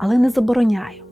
але не забороняю.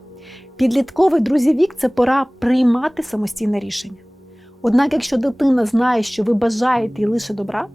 Підлітковий друзі вік це пора приймати самостійне рішення. Однак, якщо дитина знає, що ви бажаєте їй лише добра,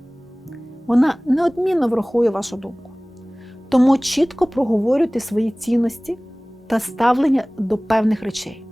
вона неодмінно врахує вашу думку. Тому чітко проговорюйте свої цінності та ставлення до певних речей.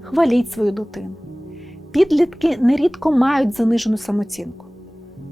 Хваліть свою дитину. Підлітки нерідко мають занижену самооцінку,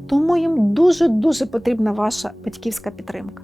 тому їм дуже-дуже потрібна ваша батьківська підтримка.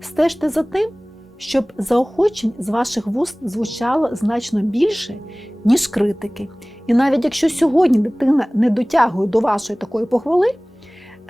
Стежте за тим, щоб заохочень з ваших вуст звучало значно більше, ніж критики. І навіть якщо сьогодні дитина не дотягує до вашої такої похвали,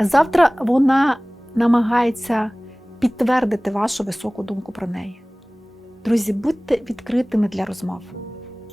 завтра вона намагається підтвердити вашу високу думку про неї. Друзі, будьте відкритими для розмов.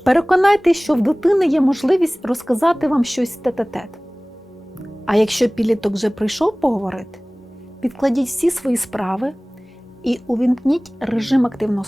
Переконайтеся, що в дитини є можливість розказати вам щось тет-а-тет. А якщо підліток вже прийшов поговорити, підкладіть всі свої справи і увімкніть режим активного.